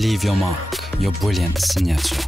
Leave your mark, your brilliant signature.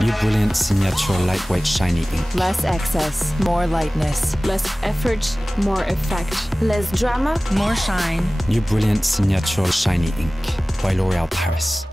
New Brilliant Signature Lightweight Shiny Ink. Less excess, more lightness. Less effort, more effect. Less drama, more shine. New Brilliant Signature Shiny Ink by L'Oréal Paris.